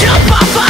jump off